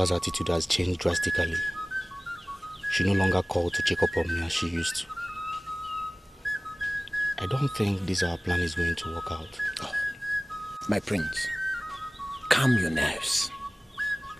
Daughter's attitude has changed drastically. She no longer called to check up on me as she used to. I don't think this our plan is going to work out. Oh, my prince, calm your nerves.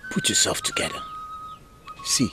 Put yourself together. See,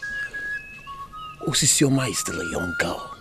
Osisioma is still a young girl.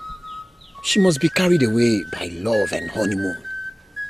She must be carried away by love and honeymoon.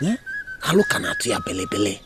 Eh? Alokanatu ya bele bele.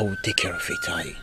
I will take care of it. I,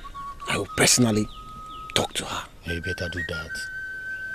I will personally talk to her. Yeah, you better do that.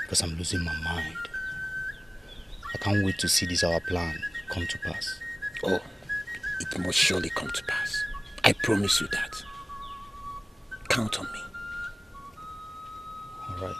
Because I'm losing my mind. I can't wait to see this our plan come to pass. Oh, it must surely come to pass. I promise you that. Count on me. All right.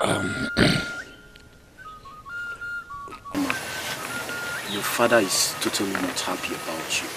Um, your father is totally not happy about you.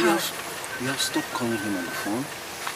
You have, you have stopped calling him on the phone.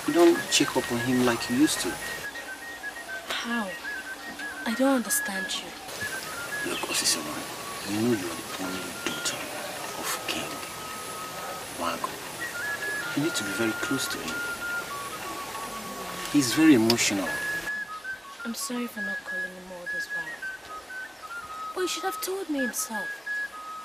You don't check up on him like you used to. How? I don't understand you. Look, Osisioma, you know you are the only daughter of King Nwagu. You need to be very close to him. He's very emotional. I'm sorry for not calling him all this while. But he should have told me himself.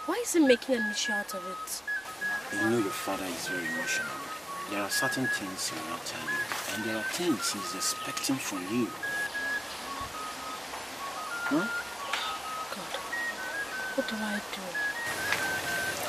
Why is he making an issue out of it? You know your father is very emotional. There are certain things he will not tell you, and there are things he's expecting from you. Huh? God, what do I do?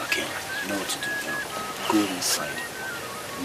Okay, you know what to do now. Go inside,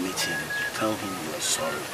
meet him, tell him you are sorry,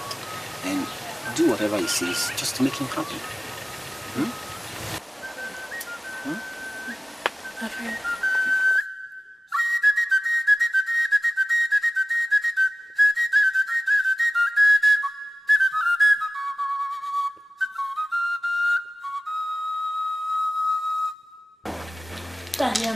and do whatever he says just to make him happy. Hmm?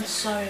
Sorry.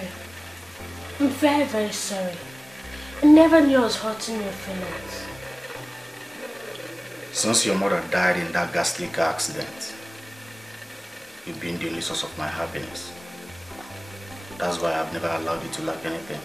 I'm very, very sorry. I never knew I was hurting your feelings. Since your mother died in that ghastly car accident, you've been the only source of my happiness. That's why I've never allowed you to lack anything.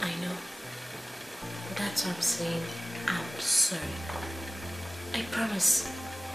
I know. That's what I'm saying. I'm sorry. I promise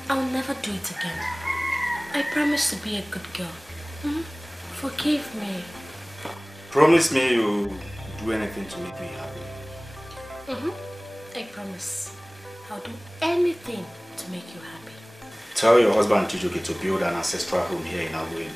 I'll never do it again. I promise to be a good girl. Hmm? Forgive me. Promise me you'll do anything to make me happy. Mm-hmm. I promise. I'll do anything to make you happy. Tell your husband Chijioke to build an ancestral home here in Agui.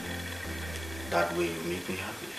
That way you'll make me happy.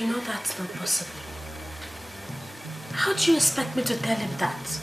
You know that's not possible. How do you expect me to tell him that?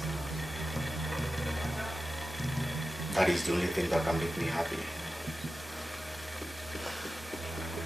That is the only thing that can make me happy.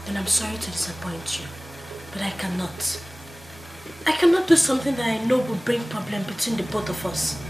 Then I'm sorry to disappoint you, but I cannot. I cannot do something that I know will bring problem between the both of us.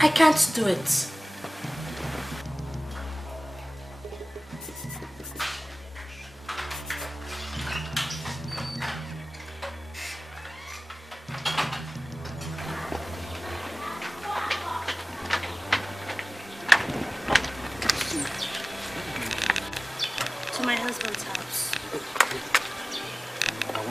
I can't do it.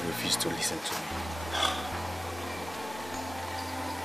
Has to listen to me.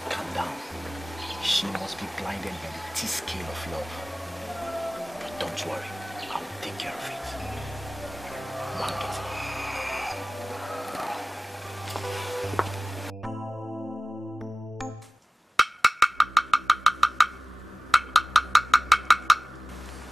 Calm down. She must be blinded by the T-scale of love. But don't worry, I will take care of it. Mark it.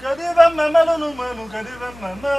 Ibe mmemme o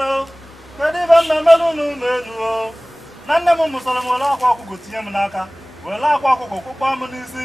na nne m mụsara m were akwa ọkụkọ tinye m n'aka were akwa ọkụkọ kpụkpọ m n'isi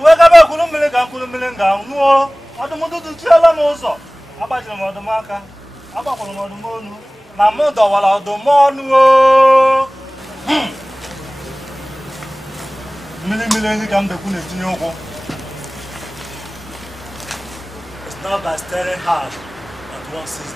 uwe gaba ekwuru mmiri ka mkwuru mmiri nga ṅụọ ọdụmụdụdụ chiela m ụzọ. Agbajiri m ọdụm aka agbakwara m ọdụm onu na m dọwara ọdụm ọnụ o mmiri enyi ka mbekwu na-etinye ụkwụ. It's not by staring hard that one sees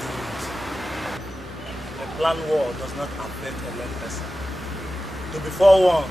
planned war does not affect a lame person. To be forewarned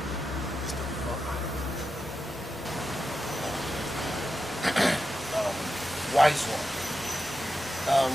is to be forearmed. um, wise one. Um,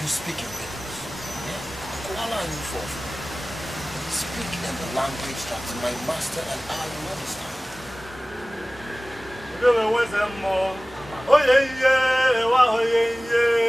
you speak in riddles. Yeah? Kuala and for Speak in the language that my master and I will understand. Oye ewa oye ihe,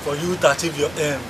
For you to achieve your aim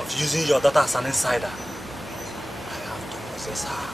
of using your daughter as an insider, I have to possess her.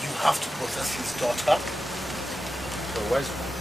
You have to possess his daughter. So wise one,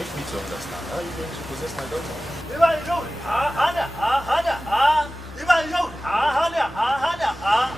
make me to understand. How are you going to possess my daughter? Iba yau, ha ha da ha ha da ha. Iba yau, ha ha da ha ha da ha.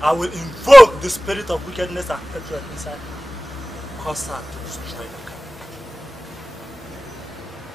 I will invoke the spirit of wickedness and hatred inside her. Cause to destroy the camp.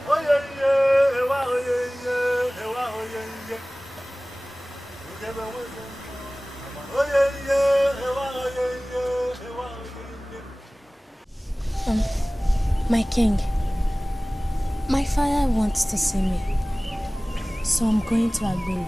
Oye ye, ewa oye ye, ewa oye ye. Ujebe weze mma. Oye ye, ewa oye ye, ewa oye ye. Um, my king, my father wants to see me. So I'm going to Agbolu.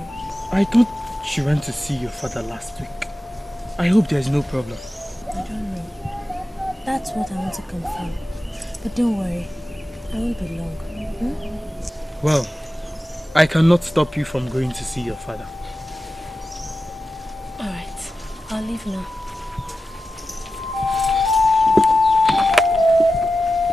I thought she went to see your father last week. I hope there's no problem. I don't know. That's what I want to confirm. But don't worry, I won't be long. Hmm? Well, I cannot stop you from going to see your father. Alright, I'll leave now.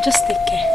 Just take care.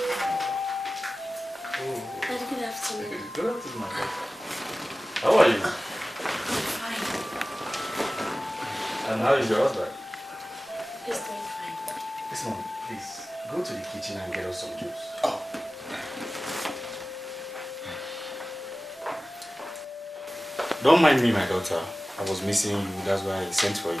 Daughter. I was missing you, that's why I sent for you.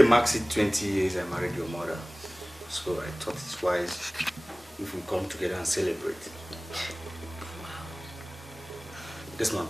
Today marks it 20 years I married your mother. So I thought it's wise if we come together and celebrate. This man,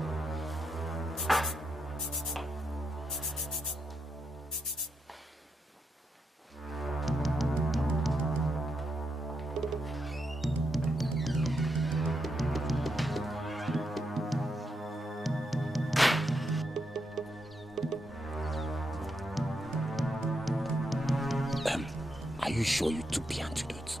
are you sure you took the antidote?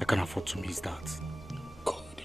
I can afford to miss that. Good.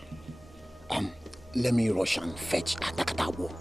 Um, let me rush and fetch Atakatawo.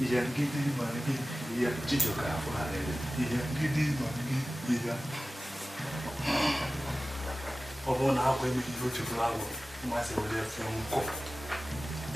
ihe ngide ma gị ya jijoka afụgharịrị ihe na akwa emeghị ihe ochefuru agwụ mmasị were fụ nkụ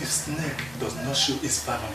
if snake does not show its venom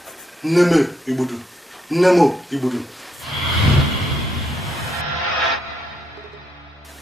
nne m igbudu, nne m igbudu.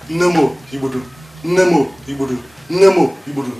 nne m igbudu nne m igbudu nne m igbudu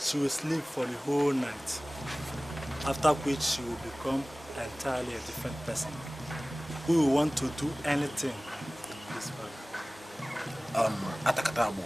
She will sleep for the whole night, after which she will become entirely a different person who will want to do anything. This father. Um, Atakatabo,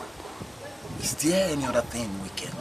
Is there any other thing we can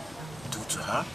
do to her?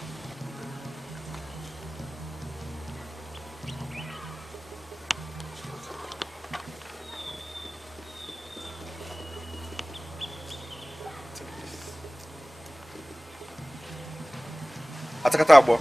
Atakata Abo,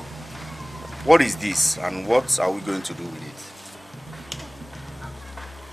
what is this and what are we going to do with it?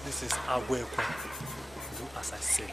This is Agwekwe. Do as I say.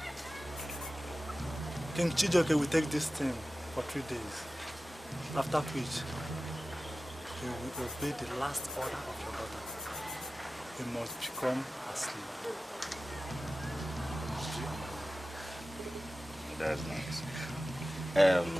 King Chijioke will take this thing for three days. After which, he will obey the last order of your daughter. He must become her slave. That's nice. Um,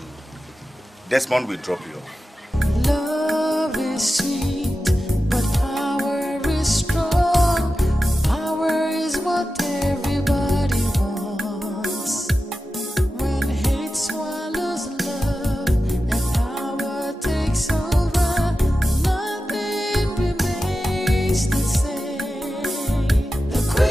Desmond will drop you off. Love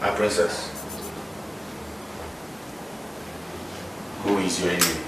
My princess. Who is your enemy?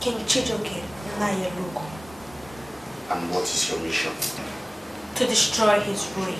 King Chijioke Nayeluko And what is your mission? to destroy his reign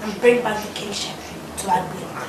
and bring back the kingship to Agbeola.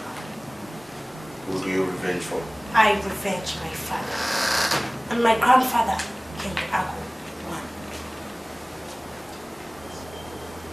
Who do you revenge for? I revenge my father and my grandfather, King Agu I.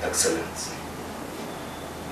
Excellent.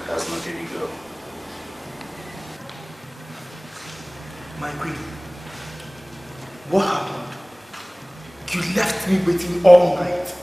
That's not a go. My queen, what happened? You left me waiting all night.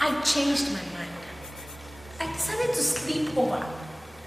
I changed my mind. I decided to sleep over.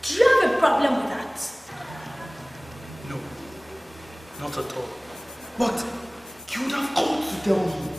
Do you have a problem with that? No, not at all. But you would have called to tell me.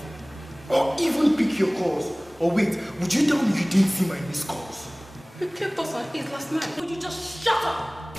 Or even pick your calls. Or wait, would you tell me you didn't see my missed calls? You kept us last night. Would you just shut up?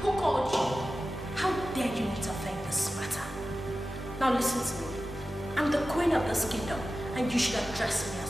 Who called you? How dare you interfere in this matter? Now listen to me. I'm the queen of this kingdom, and you should address me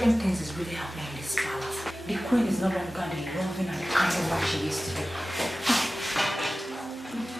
strange things is really happening in this palace. The queen is no longer the loving and kind wife she used to be.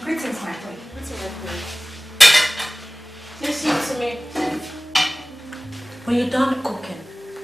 Greetings, my queen. Greetings, my queen. Listen to me. When you're done cooking,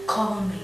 call me.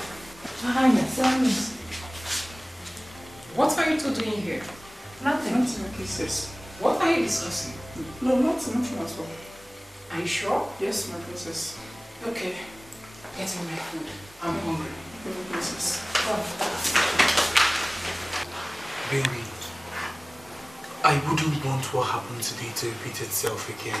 Again.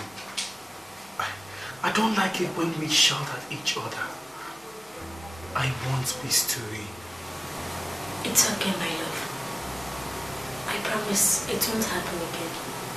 I, I don't like it when we shout at each other. I want peace to reign. It's okay, my love. I promise it won't happen again.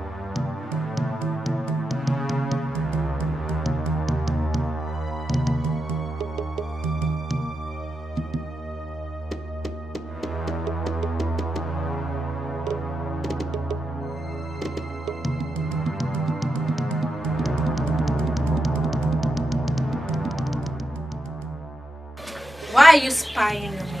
Spying on me?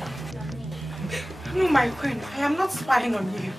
No, my queen, I am not spying on you.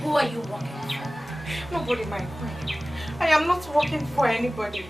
Who are you working for? Nobody, my queen. I am not working for anybody.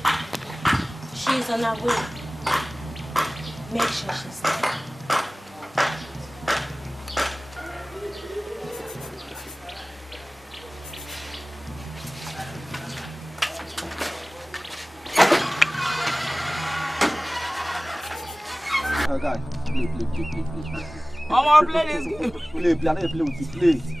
Oh, God. Play, play, play, play, play, play. I'm gonna play this game. Play, play. I know you play with you. Play.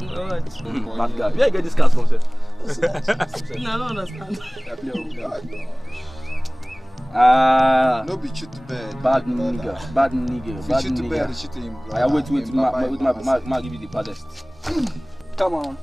What? Bad guy. Where you get this card from, sir? No, I don't understand. Yeah, play, play. Ah, No be to bed. bad brother. nigga, bad nigga, If bad shoot to bed, shoot him. I wait, wait, ma, wait, ma, ma, ma, give you the baddest. Come on.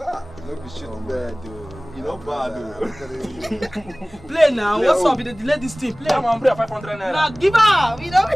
Ah, No be shoot to bed, though. You know bad, Play now. Play, What's oh. up? You delay this thing. Play. Come on, bring your 500 Now naira. give her. You know.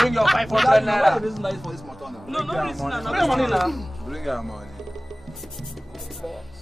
Bring your 500 Why naira. this nice for this motor now? No, no reason. now. Bring your money now. Bring her money.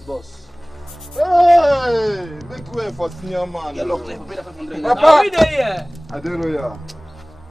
Boss. Hey, make way for senior man. Get locked like, pay the 500 Now Papa. we dey here. I don't know ya.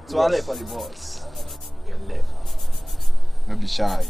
Swallow for the boss. No be shy.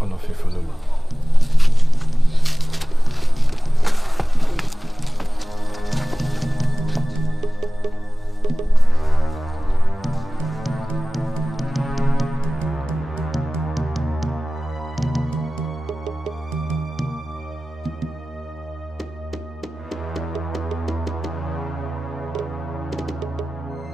All of you follow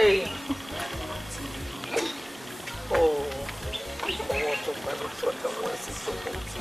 Hey! Oh, what a motherfucker was it supposed to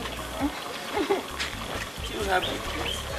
You happy?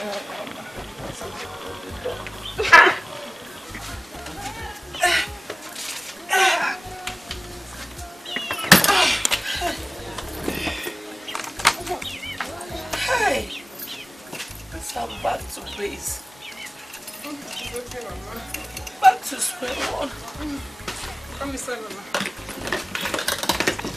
Hey!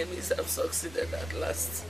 Enemies have succeeded at last.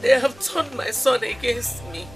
They have turned my son against me.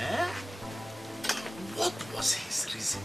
Eh? What was his reason?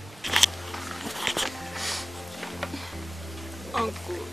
Uncle,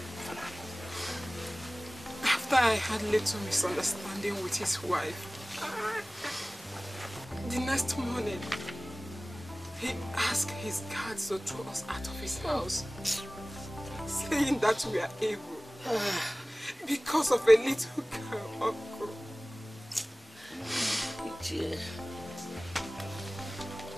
after I had little misunderstanding with his wife, his threw us out of his house, saying that we are evil because of a little girl, Uncle. Ichie,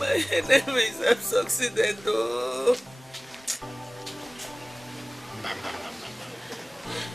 My enemies have succeeded, though.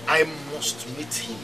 I must meet him.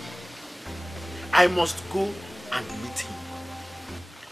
I must go and meet him.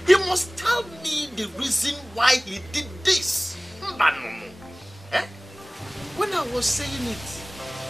He must tell me the reason why he did this. Eh? When I was saying it,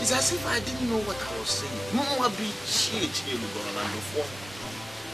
it's as if I didn't know what I was saying. Mwa bi chie chie lugoronando for.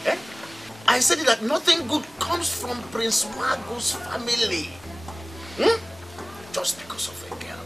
Eh? I said that nothing good comes from Prince Nwagu's family. Hmm? Just because of a girl.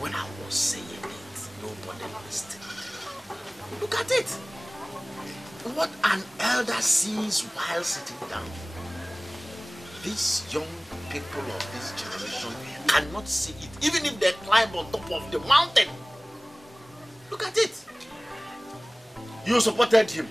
When I was saying it, nobody listened. Look at it. What an elder sees while sitting down. These young people of this generation cannot see it, even if they climb on top of the mountain. Look at it. You supported him.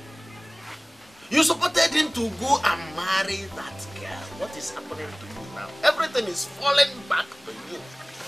You supported him to go and marry that girl. What is happening to you now? Everything is falling back to you.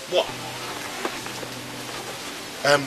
What? Um,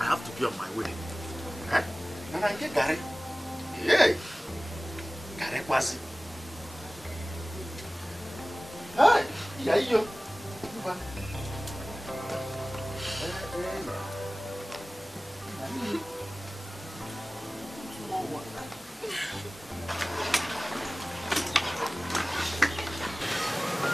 I have to be on my way. Eh? I get Gary. Yeah. Gary Kwasi. This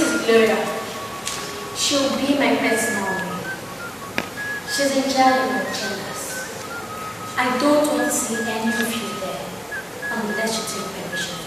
is Gloria. She'll be my personal. She's in charge of chambers. I don't want to see any of you there unless you take permission.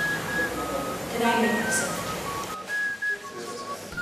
Did I make myself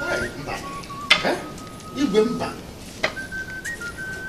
Mba. Eh? Igwe Mba.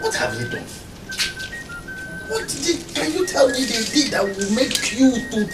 What have you done? What did, can you tell me they did that will make you to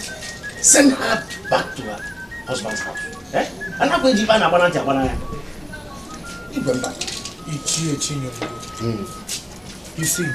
send her back to her husband's house? Eh? And I'm going to find a banana banana. Igwe Mba. Ichie Chinyongo. You see,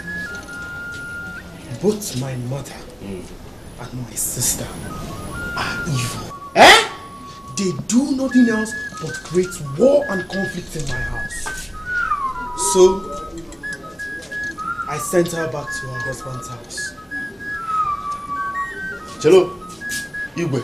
both my mother and my sister are evil. Eh? They do nothing else but create war and conflict in my house. So, I sent her back to her husband's house. Chelo, Igwe,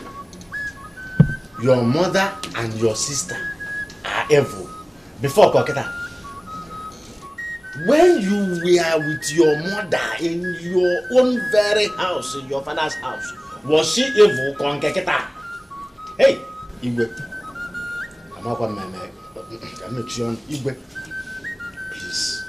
your mother and your sister are evil. Before Koketa, when you were with your mother in your own very house, in your father's house, was she evil Koketa? Hey, Igwe, amakwa mmemme, amechi ọnụ, Igwe, please,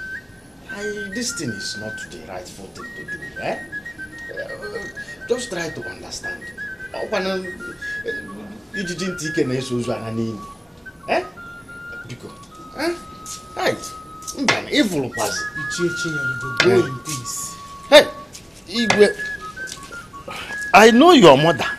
I, this thing is not the rightful thing to do, eh? Uh, just try to understand. ọkwana ijiji ntị ike na-eso ozu ana n'iyi Eh? biko Eh? right. Mba na Ichie Chinyongo, go in peace. hey igwe. I know your mother.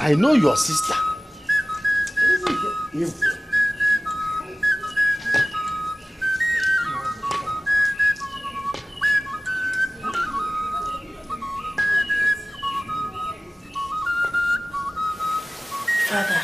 I know your sister Evil. Father,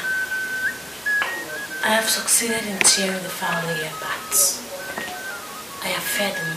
I have succeeded in tearing the family apart. I have fed the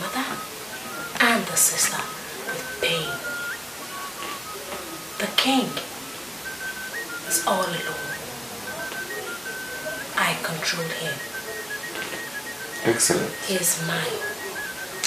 Excellent. He is mine.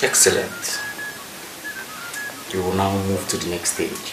Excellent. You will now move to the next stage.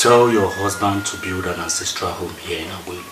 Tell your husband to build an ancestral home here in Agui.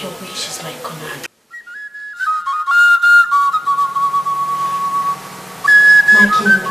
Your wish is my command. My king,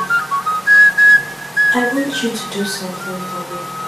I want you to do something for me.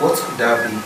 What could that be?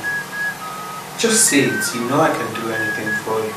Just say it. You know I can do anything for you.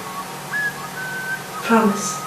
Promise.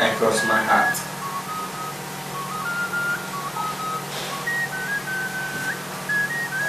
I cross my heart.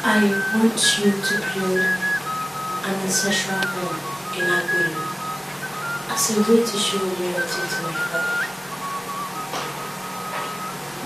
I want you to build an ancestral home in Aguilin as a way to show loyalty to my father.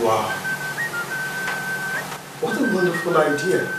Wow. What a wonderful idea.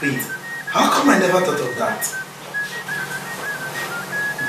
Wait, how come I never thought of that?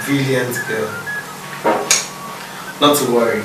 Brilliant girl. Not to worry.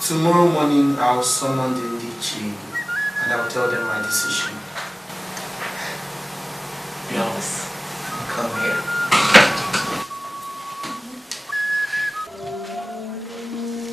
Tomorrow morning I'll summon the Ndichi and I'll tell them my decision. Yes. Come here.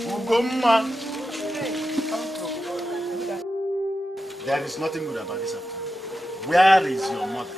Ugomma. There is nothing good about this afternoon. Where is your mother?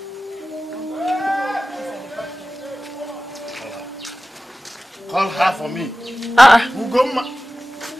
Call her for me. Ah, Ugomma.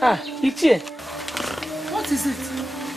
ah, Ichie. What is it?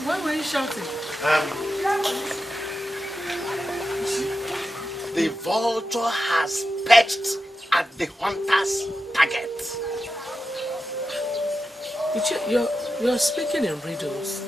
Why were you shouting? Um, The vulture has perched at the hunter's target. Ichie, You're, you're speaking in riddles.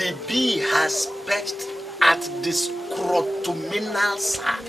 The bee has perched at the scrotuminal sac.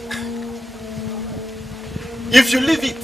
If you leave it,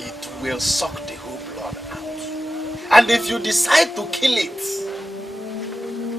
it will suck the whole blood out. And if you decide to kill it,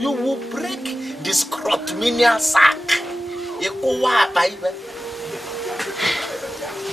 you will break the scrotuminal sac.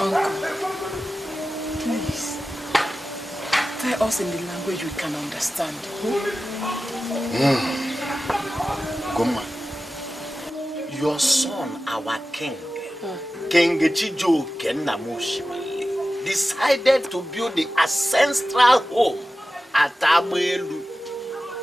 Uncle, please, tell us in the language we can understand. Mm. Goma, your son, our king, King Chijoke Namushimili, decided to build the ancestral home at Abuelu.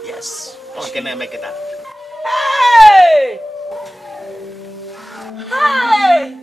Yes, how can I make it happen? Hey! Hey!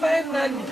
Finally,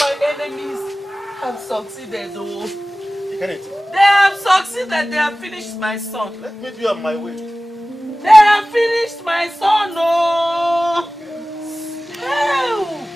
my enemies have succeeded. Oh. They have succeeded. They have finished my son. Let me be on my way. They have finished my son. Oh. Hey!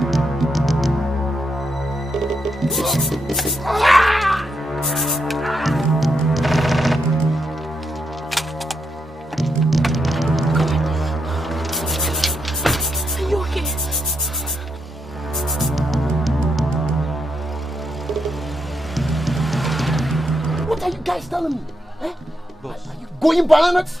You going bananas?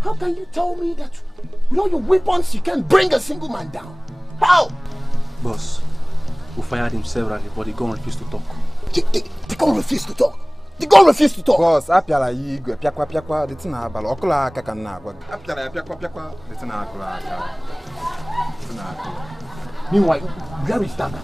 How can you tell me that with all your weapons you can bring a single man down? How? Boss, we fired him severally, but the gun refused to talk. The, the, the gun refused to talk. The gun refused to talk. Boss, I apịara ya igwe pịakwa pịakwa dịtị na abalị ọkụlụ aka ka m na-agwa gị. Apịara ya pịakwa pịakwa dịtị na akụlụ aka. Dịtị na akụlụ. Meanwhile, where is Dada?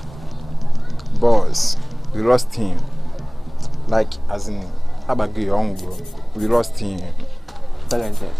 Boss, we lost him. Like, as in, Abagi Ongo, we lost him. Talented.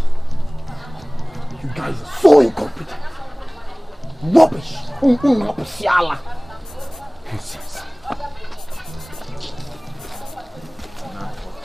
You guys are so incompetent. Rubbish. Un- Una pesiala. Nonsense.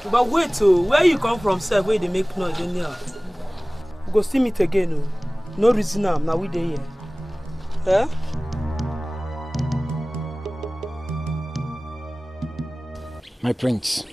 but wait o where you come from sef wey dey make noise we go still meet again o no reason am na we dey here. Eh? My prince,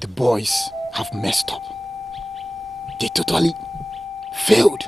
the boys have messed up. They totally failed.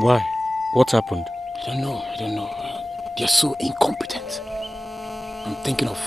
Why? What happened? I don't know, I don't know. They're so incompetent. I'm thinking of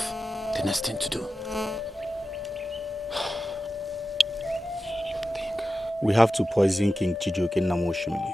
the next thing to do. We have to poison King Chijioke Namoshimili.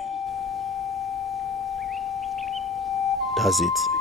That's it.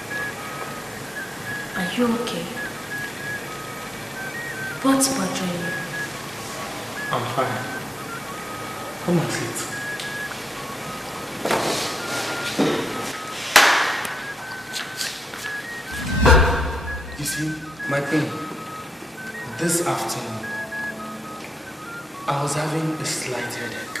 Having a slight headache.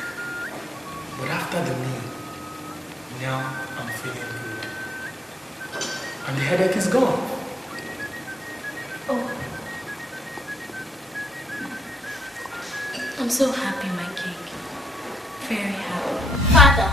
But after the meal, now I'm feeling good. And the headache is gone. Oh. I'm so happy, my king. Very happy. Father,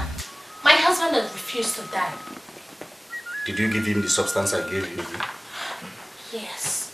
my husband has refused to die. Did you give him the substance I gave you? Yes.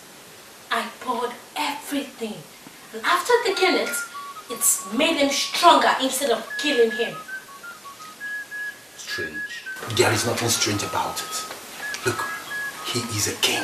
I poured everything. And after taking it, it's made him stronger instead of killing him. Strange. There is nothing strange about it. Look, he is a king.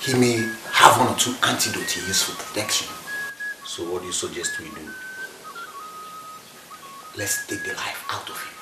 He may have one or two antidotes he uses for protection. So what do you suggest we do? Let's take the life out of him.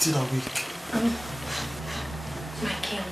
still awake. Um, my king,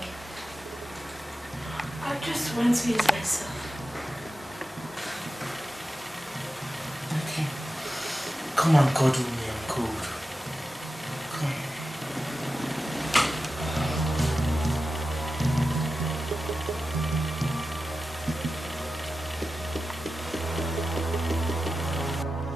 I just want to use myself. Okay. Come on, cuddle me. I'm cold. Come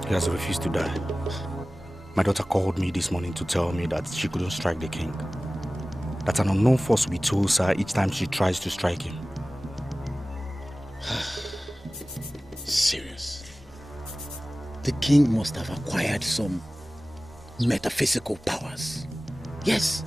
on. He has refused to die. My daughter called me this morning to tell me that she couldn't strike the king. That an unknown force will her each time she tries to strike him. Serious. The king must have acquired some metaphysical powers. Yes.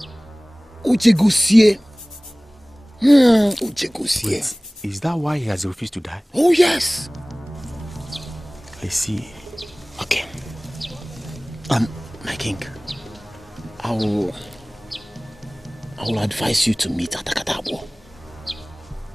Ujegusie. Hmm, Ujegusie. Is that why he has refused to die? Oh, yes. I see. Okay. My king, I will, I will advise you to meet Atakatabo.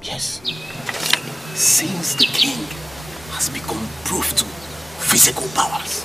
Yes. Since the king has become proof to physical powers,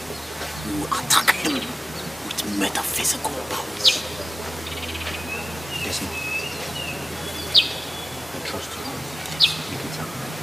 we will attack him with metaphysical powers. Yes, ma'am. I trust you. Make it happen.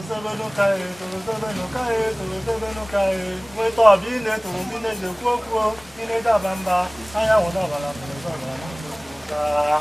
Ebenukaye toro sebenukaye toro sebenukaye toro sebenukaye nweta ọbịa ine toro ndị na-ejekwu okwu ine daba mba anyanwụ dabara pụrụ zọbara na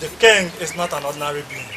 The king is not an ordinary being.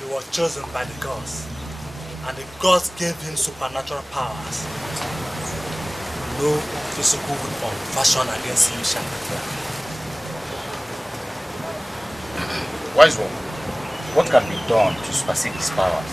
He was chosen by the gods, and the gods gave him supernatural powers. No physical weapon fashioned against him shall prevail. Wise one, what can be done to supersede his powers?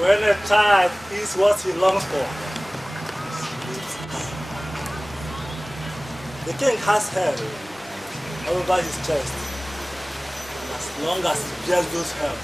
when a child is what he longs for the king has hair over his chest as long as he bears those hair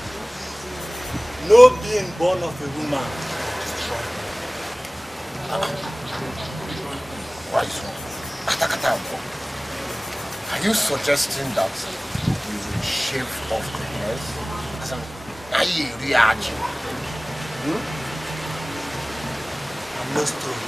no being born of a woman Wise one, Atakatabo, are you suggesting that we will shave off the hairs? As an aye reaction. Hmm? I'm no stone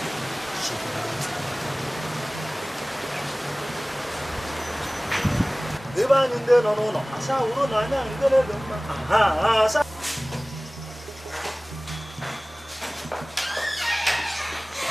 should be balanced. ebe anyị ndị nọ n'ụlọ asa wụrụ na anya ngere dị mma aha asa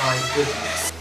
My goodness.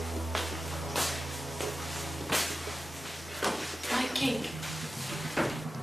My king,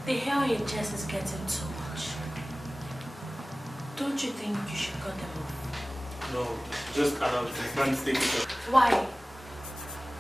the hair on your chest is getting too much. Don't you think you should cut them off? No, just allow. I can't take it off. Why?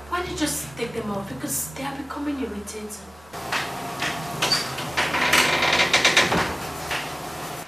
Why don't you just take them off? Because they are becoming irritating.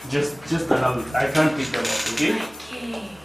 Just, just allow it. I can't take them off, okay? Okay.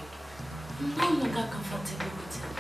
No longer comfortable with it.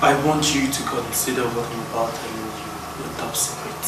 I want you to consider what I'm about telling you, the top secret.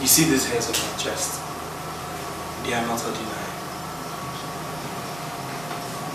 You see these hairs on my chest? They are not ordinary.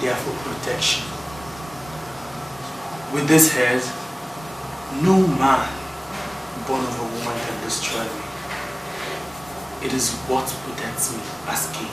They are for protection. With these hairs, no man born of a woman can destroy me. It is what protects me as king.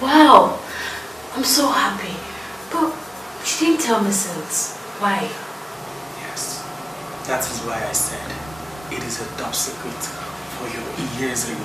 Wow! I'm so happy. But you didn't tell me since. Why? Yes, that is why I said it is a top secret for your ears alone.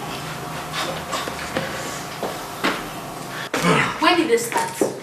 When did it start?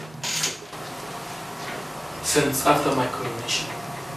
Since after my coronation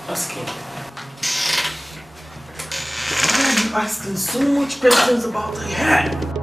as king. Why are you asking so much questions about the hair?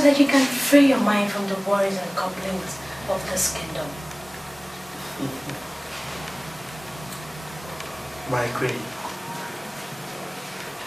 So that you can free your mind from the worries and complaints of this kingdom. My queen,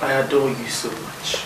I adore you so much.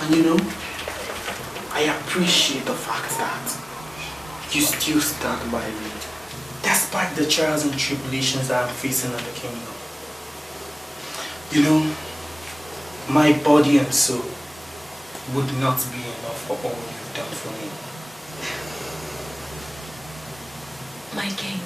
And you know, I appreciate the fact that you still stand by me, despite the trials and tribulations that I'm facing in the kingdom. You know, my body and soul would not be for all you've done for me. My king,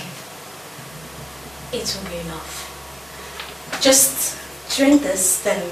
it will be enough. Just drink this, then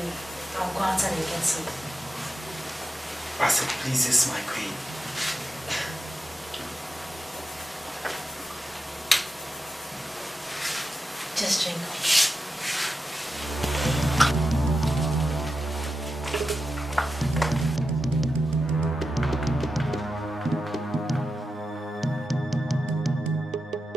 I'll go out and get some. As it pleases my queen.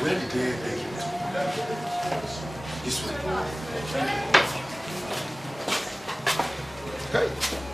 Where did they take you? This way. Hey.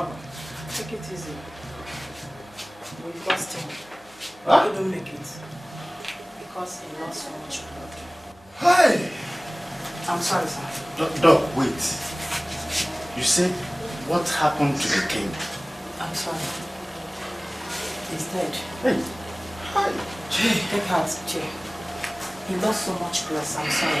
not so much plus. I'm sorry.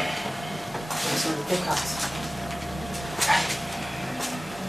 I'm sorry. Take out. Hey.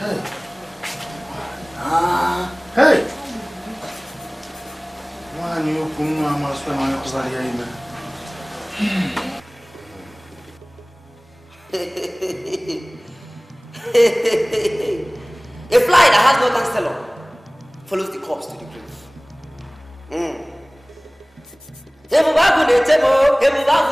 Hey. Ah. Hey. Why are you coming? to my house sure. I'm not sure.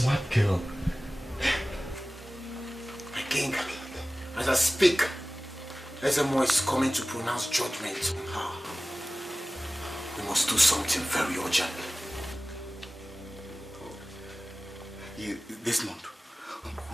smart girl. My king, as I speak, Ezemo is coming to pronounce judgment on her. We must do something very urgent. This month,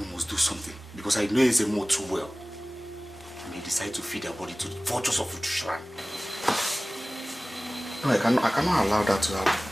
we must do something because I know Ezemo too well. I they decide to feed their body to the vultures of Uchushiran. No, I cannot, I cannot allow that to happen.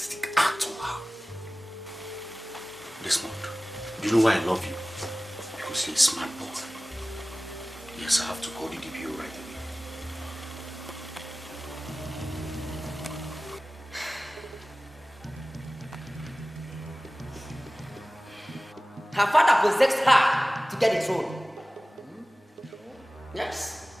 Yes.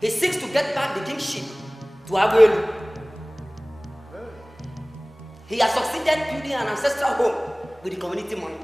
He seeks to get back the kingship to Abuelu. He has succeeded building an ancestral home with the community money.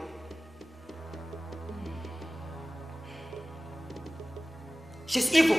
She's evil.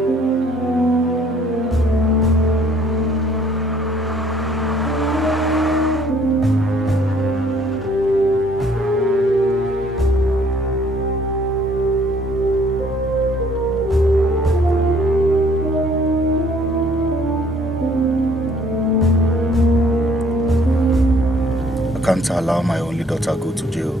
To jail.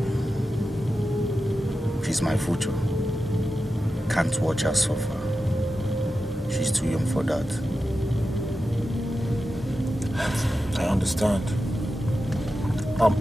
She's my future. Can't watch her suffer. She's too young for that. I understand. Um,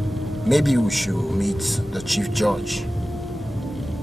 maybe we should meet the chief judge.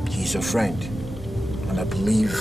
He's a friend, and I believe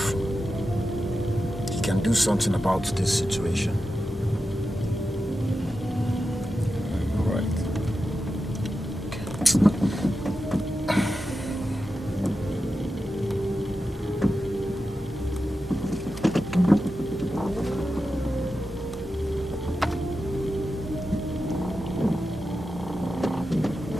he can do something about this situation.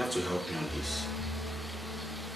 You have to help me on this.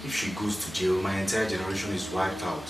If she goes to jail, my entire generation is wiped out.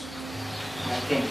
My king,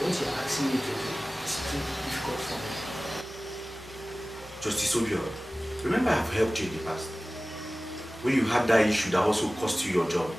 what you're asking me to do is too difficult for me. Justice Obio, remember I've helped you in the past. When you had that issue that also cost you your job.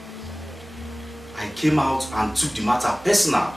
I came out and took the matter personal.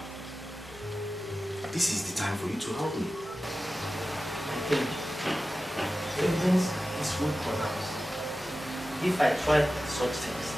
This is the time for you to help me. My king, evidence is well pronounced. If I try such things,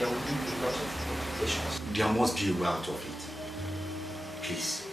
there will be a lot of complications. There must be a way out of it. Please,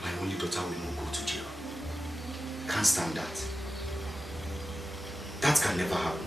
my only daughter will not go to jail. Can't stand that. That can never happen.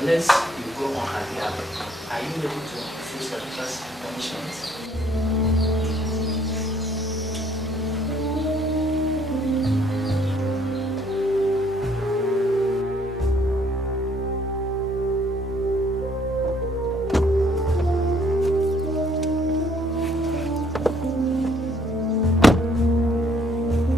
Unless you go on her behalf, are you ready to face the first punishment?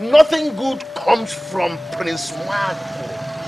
Nothing good comes from Prince Marco.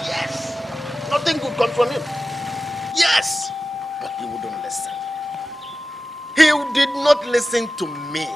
Yes. Nothing good comes from him. Yes. But he wouldn't listen. He did not listen to me.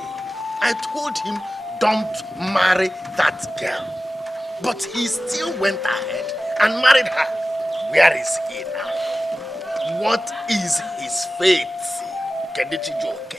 I told him, don't marry that girl. But he still went ahead and married her. Where is he now? What is his fate? Kedichi Joke.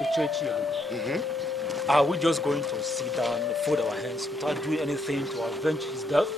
Ichechi, Mm-hmm. Are we just going to sit down fold our hands without doing anything to avenge his death?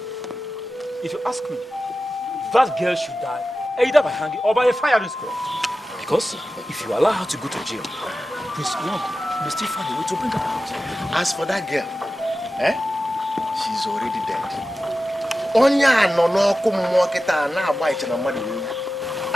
If you ask me, that girl should die either by hanging or by a firing squad. Because if you allow her to go to jail, Prince Nwagu may still find a way to bring her out. As for that girl, eh? She's already dead. onye a nọ n'ọkụ mmụọ na-agba iche na mmadụ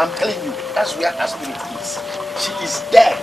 I'm telling you, that's where her spirit is. She is dead.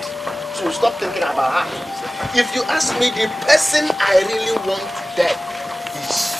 So stop thinking about her. If you ask me, the person I really want dead is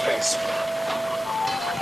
Prince.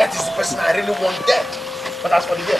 That is the person I really want dead. But as for the dead,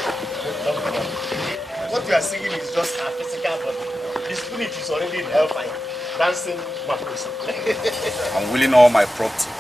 what you are singing is just her physical body. The spirit is already in hellfire, dancing. I'm willing all my property,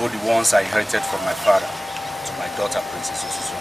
both the ones I inherited from my father, to my daughter, Princess Osusu.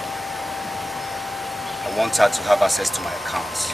I want her to have access to my accounts,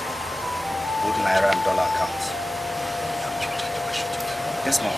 both Naira and dollar accounts. Yes, ma'am.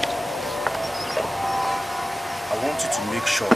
I want you to make sure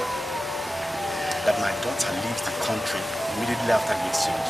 that my daughter leaves the country immediately after the exchange.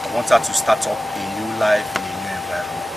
I want her to start up a new life in a new environment.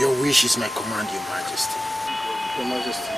Your wish is my command, Your Majesty. Your Majesty,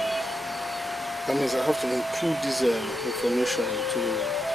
that means I have to include this um, information to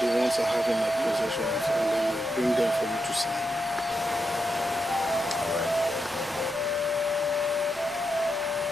the ones I have in my possessions and then bring them for you to sign.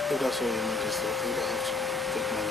If that's all, Your Majesty, I think I have to take my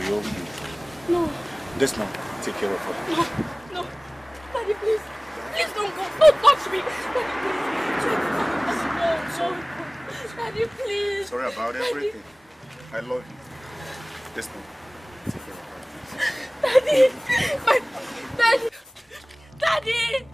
for your. No, This man, take care of her. no, no. Daddy, please. Please don't go. Don't touch me. Daddy, please. No, no. Daddy, please. Sorry about Daddy. everything. I love you. This man, take care of her. Daddy. My, Daddy. Daddy.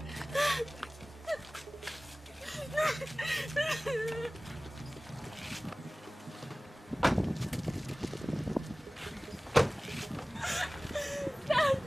Dad.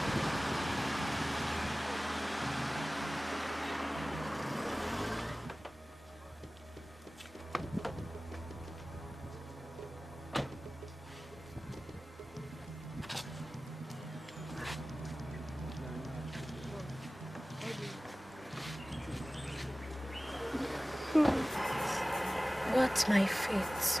What's my fate?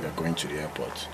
We are going to the airport.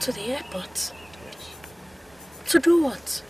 To the airport? To do what?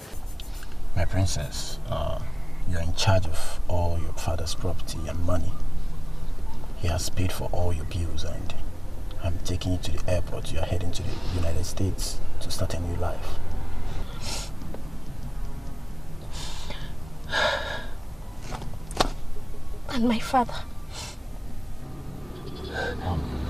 My princess, uh, you are in charge of all your father's property and money. He has paid for all your bills and I'm taking you to the airport. You are heading to the United States to start a new life. And my father?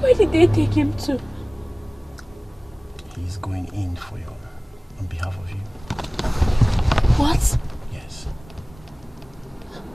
Where did they take him to? He's going in for you on behalf of you. What? Yes.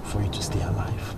For you to stay alive.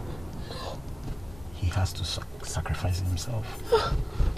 He has to sac- sacrifice himself.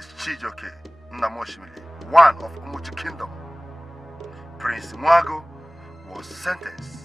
Princess Chijioke Namoshimili, one of Umuchi Kingdom. Prince Nwagu was sentenced